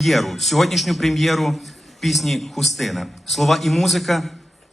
прем'єру, сьогоднішню прем'єру пісні Хустина. Слова і музика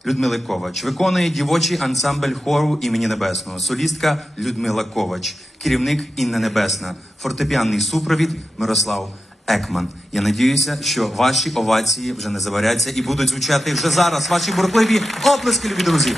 Людмили Ковач. Виконує дівочий ансамбль хору імені Небесного. Солістка Людмила Ковач, керівник Інна Небесна, фортепіанний супровід Мирослав Екман. Я надіюся, що ваші овації вже не заваряться і будуть звучати вже зараз. Ваші бурхливі оплески, любі друзі.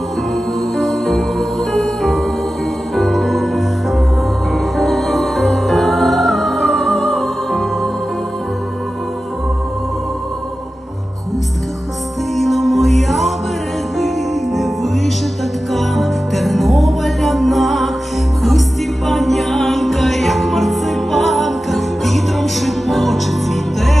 пишуть, очі цвіте.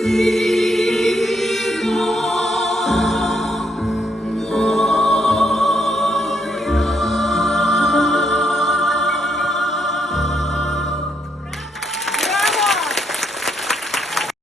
Please.